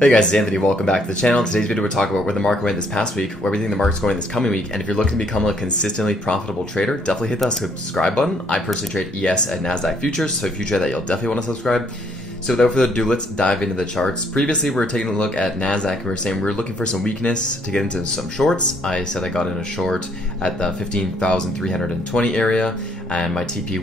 Hey guys, it's Anthony. Welcome back to the channel. In today's video, we're talking about where the market went this past week, where we think the market's going this coming week, and if you're looking to become a consistently profitable trader, definitely hit that subscribe button. I personally trade ES at NASDAQ futures, so if you trade that, you'll definitely want to subscribe. So without further ado, let's dive into the charts. Previously, we were taking a look at NASDAQ and we were saying we were looking for some weakness to get into some shorts. I said I got in a short at the 15,320 area and my TP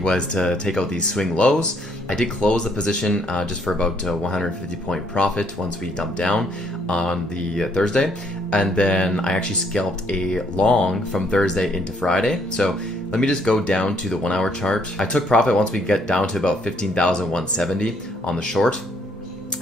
was to take out these swing lows. I did close the position uh, just for about 150 point profit once we dumped down on the uh, Thursday. And then I actually scalped a long from Thursday into Friday. So let me just go down to the one hour chart. I took profit once we get down to about 15,170 on the short.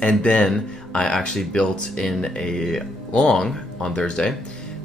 And then I actually built in a long on Thursday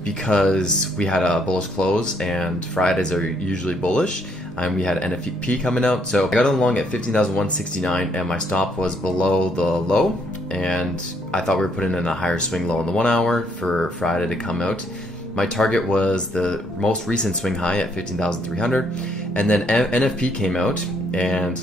because we had a bullish close and Fridays are usually bullish and we had NFP coming out. So I got along at 15,169 and my stop was below the low and I thought we were putting in a higher swing low in the one hour for Friday to come out. My target was the most recent swing high at 15,300 and then NFP came out and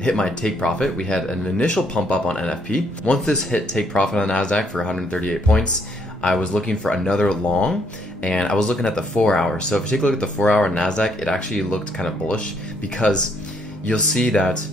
hit my take profit. We had an initial pump up on NFP. Once this hit take profit on NASDAQ for 138 points, I was looking for another long and I was looking at the four hour. So if you take a look at the four hour NASDAQ, it actually looked kind of bullish because you'll see that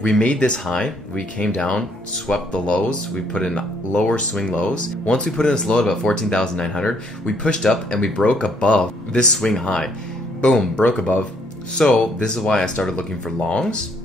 we made this high, we came down, swept the lows, we put in lower swing lows. Once we put in this low at about 14,900, we pushed up and we broke above this swing high. Boom, broke above. So this is why I started looking for longs.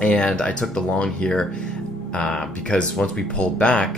And I took the long here uh, because once we pulled back,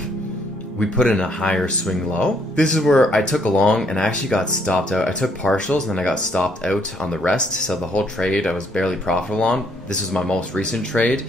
we put in a higher swing low. This is where I took a long and I actually got stopped out. I took partials and then I got stopped out on the rest. So the whole trade I was barely profitable on. This was my most recent trade.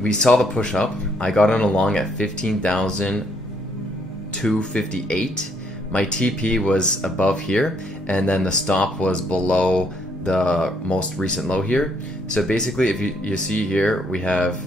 We saw the push up. I got on a long at 15,258. My TP was above here and then the stop was below the most recent low here. So basically if you, you see here, we have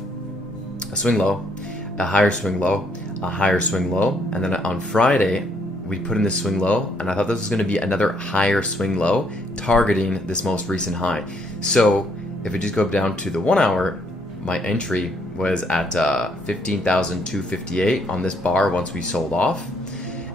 a swing low, a higher swing low, a higher swing low. And then on Friday, we put in this swing low, and I thought this was going to be another higher swing low targeting this most recent high. So if we just go down to the one hour, my entry was at uh, 15,258 on this bar once we sold off,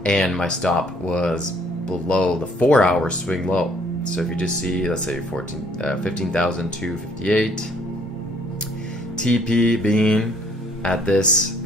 and my stop was below the four hour swing low. So if you just see, let's say 14, uh, 15,258, TP being at this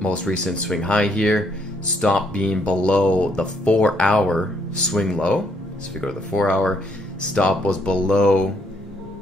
most recent swing high here, stop being below the four hour swing low. So if you go to the four hour, stop was below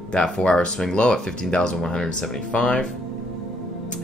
that four hour swing low at 15,175.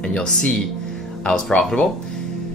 And you'll see I was profitable.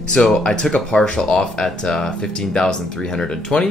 So I took a partial off at uh, 15,320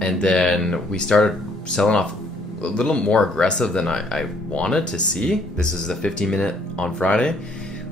and then we started selling off a little more aggressive than I, I wanted to see. This is the 15 minute on Friday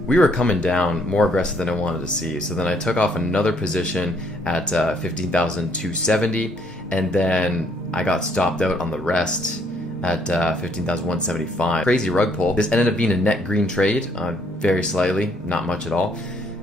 we were coming down more aggressive than I wanted to see. So then I took off another position at uh, 15,270, and then I got stopped out on the rest at uh, 15,175. Crazy rug pull. This ended up being a net green trade, uh, very slightly, not much at all.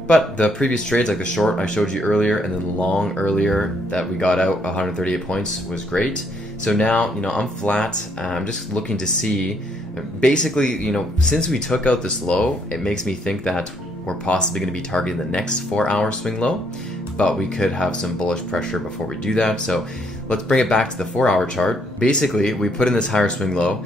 But the previous trades, like the short I showed you earlier, and then the long earlier that we got out 138 points was great. So now, you know, I'm flat. I'm just looking to see basically, you know, since we took out this low, it makes me think that we're possibly going to be targeting the next four hour swing low, but we could have some bullish pressure before we do that. So let's bring it back to the four hour chart. Basically, we put in this higher swing low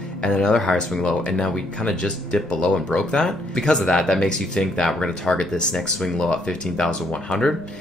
and another higher swing low, and now we kind of just dipped below and broke that. Because of that, that makes you think that we're going to target this next swing low at 15,100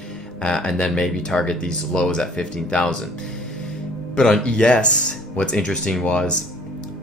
uh, and then maybe target these lows at 15,000. But on ES, what's interesting was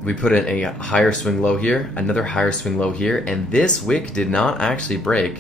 we put in a higher swing low here, another higher swing low here, and this wick did not actually break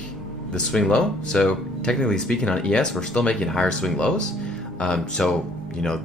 the swing low. So technically speaking on ES, we're still making higher swing lows. Um, so, you know,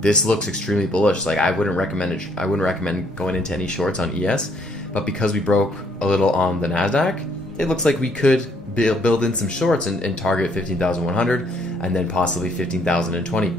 this looks extremely bullish. Like I wouldn't recommend it. I wouldn't recommend going into any shorts on ES, but because we broke a little on the NASDAQ, it looks like we could build in some shorts and, and target 15,100 and then possibly 15,020.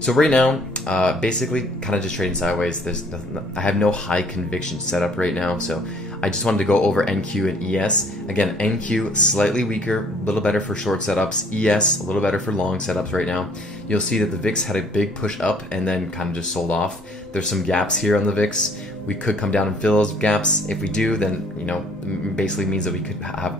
So right now, uh, basically, kind of just trading sideways. There's nothing, I have no high conviction setup right now, so I just wanted to go over NQ and ES. Again, NQ slightly weaker, a little better for short setups. ES a little better for long setups right now. You'll see that the VIX had a big push up and then kind of just sold off. There's some gaps here on the VIX We could come down and fill those gaps. If we do, then you know, basically means that we could have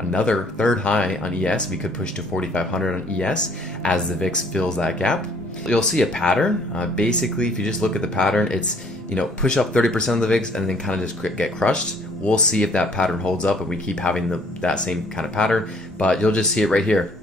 another third high on ES. We could push to 4,500 on ES as the VIX fills that gap. You'll see a pattern. Uh, basically, if you just look at the pattern, it's you know push up 30% of the VIX and then kind of just get crushed. We'll see if that pattern holds up and we keep having the, that same kind of pattern. But you'll just see it right here.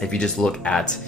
If you just look at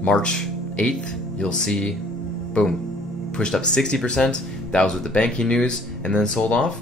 March 8th, you'll see, boom, pushed up 60%. That was with the banking news and then sold off.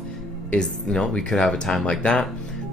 Is, you know, we could have a time like that.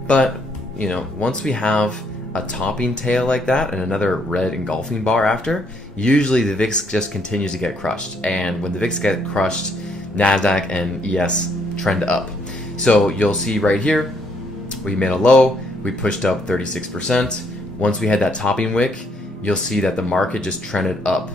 But, you know, once we have a topping tail like that and another red engulfing bar after, usually the VIX just continues to get crushed. And when the VIX get crushed, NASDAQ and ES trend up. So you'll see right here, we made a low, we pushed up 36%. Once we had that topping wick, you'll see that the market just trended up.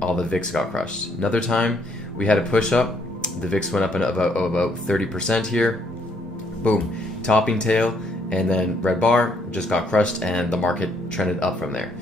All the VIX got crushed. Another time, we had a push up, the VIX went up about, about 30% here. Boom, topping tail, and then red bar just got crushed and the market trended up from there.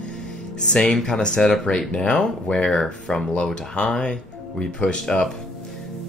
Same kind of setup right now where from low to high we pushed up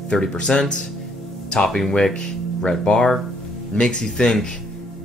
30%, topping wick, red bar. Makes you think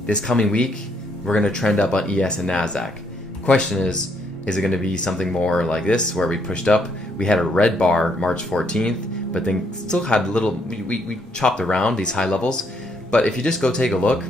this coming week we're going to trend up on ES and NASDAQ. Question is, is it going to be something more like this where we pushed up? We had a red bar March 14th, but then still had a little, we, we chopped around these high levels. But if you just go take a look,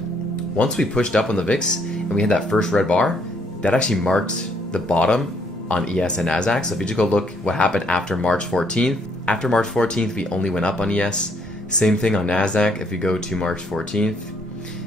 once we pushed up on the VIX and we had that first red bar, that actually marked the bottom on ES and NASDAQ. So if you just go look what happened after March 14th, after March 14th, we only went up on ES. Same thing on NASDAQ. If you go to March 14th,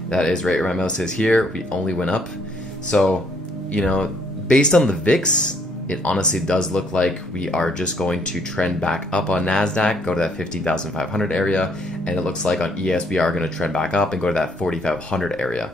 that is right where my mouse is here, we only went up. So, you know, based on the VIX, it honestly does look like we are just going to trend back up on NASDAQ, go to that 15,500 area, and it looks like on ES we are going to trend back up and go to that 4,500 area.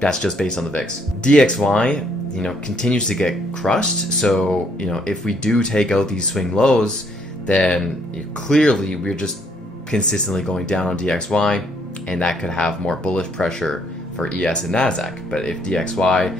That's just based on the VIX. DXY, you know, continues to get crushed. So, you know, if we do take out these swing lows, then clearly we're just consistently going down on DXY, and that could have more bullish pressure for ES and NASDAQ. But if DXY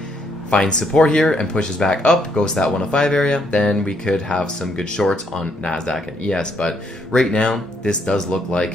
finds support here and pushes back up, goes to that 105 area, then we could have some good shorts on NASDAQ and ES. But right now, this does look like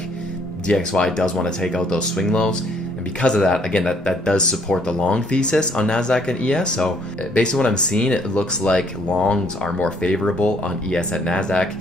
DXY does want to take out those swing lows. And because of that, again, that, that does support the long thesis on NASDAQ and ES. So based on what I'm seeing, it looks like longs are more favorable on ES at NASDAQ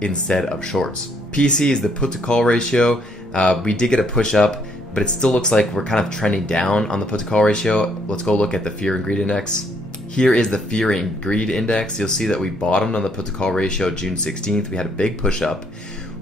instead of shorts. PC is the put to call ratio. Uh, we did get a push up, but it still looks like we're kind of trending down on the put to call ratio. Let's go look at the fear and greed index. Here is the fear and greed index. You'll see that we bottomed on the put to call ratio June 16th. We had a big push up.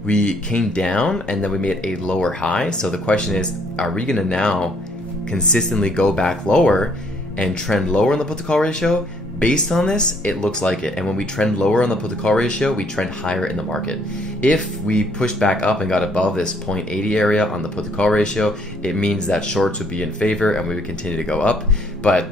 We came down and then we made a lower high. So the question is, are we to now consistently go back lower and trend lower on the put to call ratio? Based on this, it looks like it. And when we trend lower on the put to call ratio, we trend higher in the market. If we pushed back up and got above this 0.80 area on the put to call ratio, it means that shorts would be in favor and we would continue to go up. But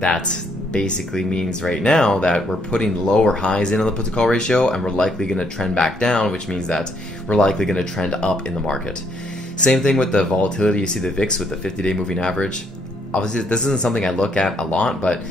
that basically means right now that we're putting lower highs in on the put to call ratio and we're likely going to trend back down, which means that we're likely going to trend up in the market. Same thing with the volatility. You see the VIX with the 50 day moving average. Obviously, this isn't something I look at a lot, but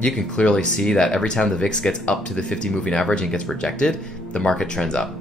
you can clearly see that every time the VIX gets up to the 50 moving average and gets rejected, the market trends up.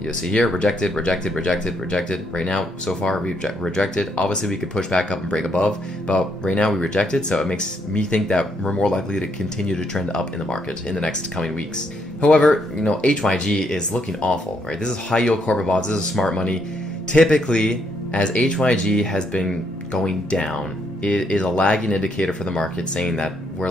You'll see here, rejected, rejected, rejected, rejected. Right now, so far, we rejected. Obviously, we could push back up and break above, but right now we rejected, so it makes me think that we're more likely to continue to trend up in the market in the next coming weeks. However, you know, HYG is looking awful, right? This is high yield corporate bonds, this is smart money. Typically, as HYG has been going down, is a lagging indicator for the market saying that we're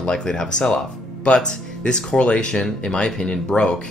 likely to have a sell off. But this correlation, in my opinion, broke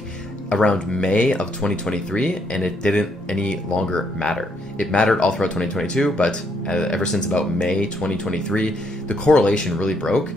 around May of 2023 and it didn't any longer matter. It mattered all throughout 2022, but uh, ever since about May 2023, the correlation really broke.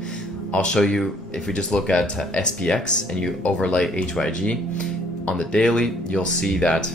I'll show you if we just look at uh, SPX and you overlay HYG on the daily, you'll see that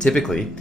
typically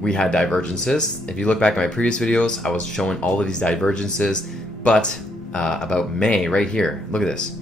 we had divergences. If you look back at my previous videos, I was showing all of these divergences, but uh, about May, right here, look at this.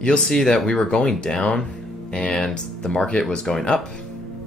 You'll see that we were going down and the market was going up.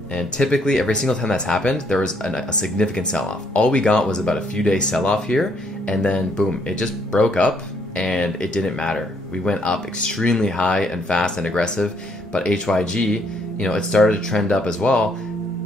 And typically, every single time that's happened, there was an, a significant sell off. All we got was about a few days sell off here, and then boom, it just broke up and it didn't matter. We went up extremely high and fast and aggressive, but HYG, you know, it started to trend up as well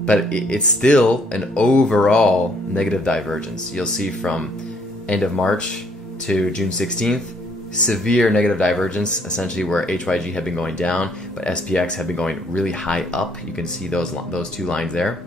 but it's still an overall negative divergence. You'll see from end of March to June 16th, severe negative divergence, essentially where HYG had been going down, but SPX had been going really high up. You can see those those two lines there.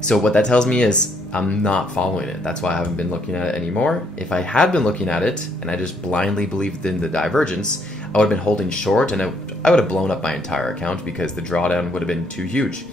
So what that tells me is I'm not following it. That's why I haven't been looking at it anymore. If I had been looking at it and I just blindly believed in the divergence, I would have been holding short and I would have blown up my entire account because the drawdown would have been too huge.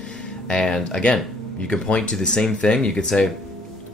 And again, you can point to the same thing. You could say,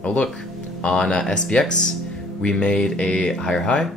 oh, look, on uh, SPX, we made a higher high.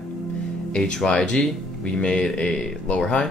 HYG, we made a lower high.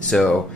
So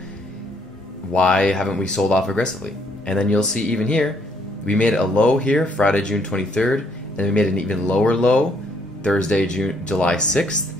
why haven't we sold off aggressively? And then you'll see even here, we made a low here Friday, June 23rd, and we made an even lower low Thursday, June, July 6th.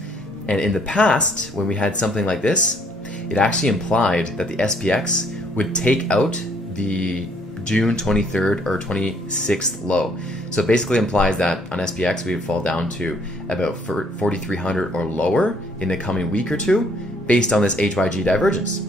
And in the past, when we had something like this, it actually implied that the SPX would take out the June 23rd or 26th low. So basically implies that on SPX we would fall down to about 4,300 or lower in the coming week or two based on this HYG divergence.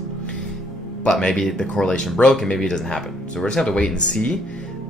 But maybe the correlation broke and maybe it doesn't happen. So we're just gonna have to wait and see.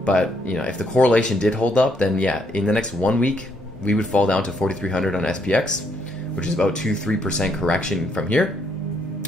But you know, if the correlation did hold up, then yeah, in the next one week we would fall down to 4,300 on SPX, which is about two three percent correction from here.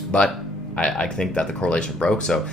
But I, I think that the correlation broke, so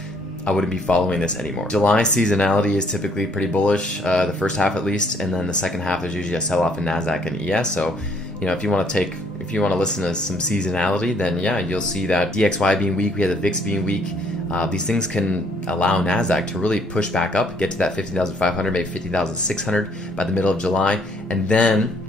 I wouldn't be following this anymore. July seasonality is typically pretty bullish, uh, the first half at least, and then the second half there's usually a sell-off in Nasdaq and ES. So, you know, if you want to take, if you want to listen to some seasonality, then yeah, you'll see that DXY being weak, we have the VIX being weak. Uh, these things can allow Nasdaq to really push back up, get to that 15,500, maybe 15,600 by the middle of July, and then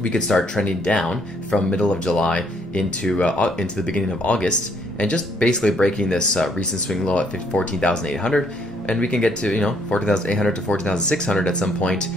we could start trending down from middle of July into uh, into the beginning of August and just basically breaking this uh, recent swing low at 14,800 and we can get to you know 14,800 to 14,600 at some point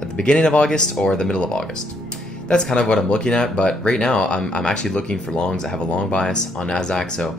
at the beginning of August or the middle of August. That's kind of what I'm looking at, but right now I'm, I'm actually looking for longs. I have a long bias on Nasdaq, so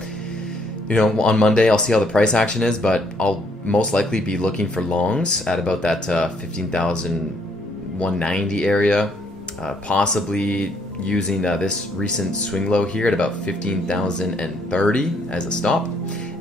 you know on Monday I'll see how the price action is, but I'll most likely be looking for longs at about that uh, 15,190 area, uh, possibly using uh, this recent swing low here at about 15,030 as a stop,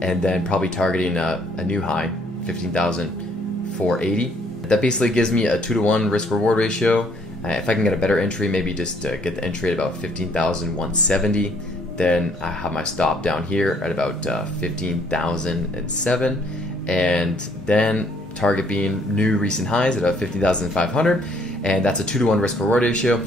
and then probably targeting a, a new high, 15,480. That basically gives me a 2 to 1 risk reward ratio. Uh, if I can get a better entry, maybe just uh, get the entry at about 15,170, then I have my stop down here at about uh, 15,007, and then target being new recent highs at about 15,500, and that's a 2 to 1 risk reward ratio.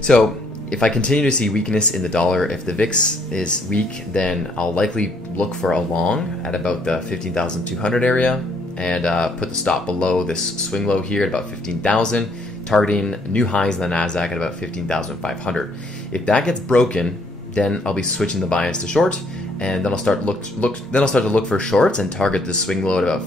So if I continue to see weakness in the dollar, if the VIX is weak, then I'll likely look for a long at about the 15,200 area and uh, put the stop below this swing low here at about 15,000, targeting new highs in the NASDAQ at about 15,500. If that gets broken, then I'll be switching the bias to short and then I'll start look look then I'll start to look for shorts and target the swing low at about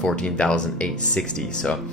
14,860. So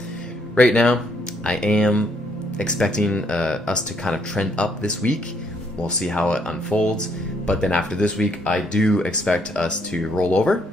right now I am expecting uh, us to kind of trend up this week. We'll see how it unfolds. But then after this week, I do expect us to roll over.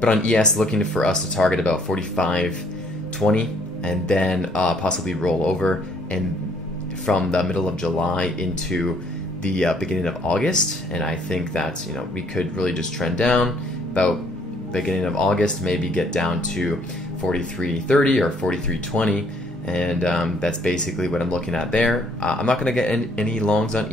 But on ES, looking for us to target about 45.20 and then uh, possibly roll over. And from the middle of July into the uh, beginning of August. And I think that, you know, we could really just trend down about beginning of August, maybe get down to 43.30 or 43.20 and um, that's basically what I'm looking at there. Uh, I'm not going to get any, any, longs on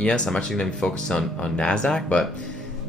ES. I'm actually going to be focused on, on NASDAQ, but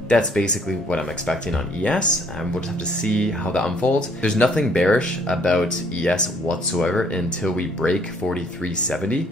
that's basically what I'm expecting on ES. And we'll just have to see how that unfolds. There's nothing bearish about ES whatsoever until we break 43.70.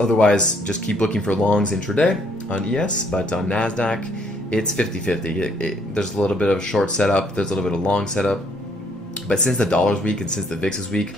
Otherwise, just keep looking for longs intraday on ES, but on NASDAQ, it's 50-50. there's a little bit of short setup, there's a little bit of long setup. But since the dollar's weak and since the VIX is weak,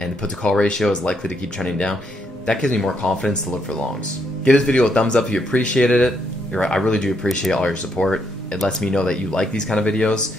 and the put to call ratio is likely to keep trending down, that gives me more confidence to look for longs. Give this video a thumbs up if you appreciated it. I really do appreciate all your support. It lets me know that you like these kind of videos.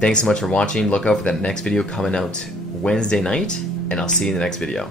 Thanks so much for watching. Look out for that next video coming out Wednesday night, and I'll see you in the next video.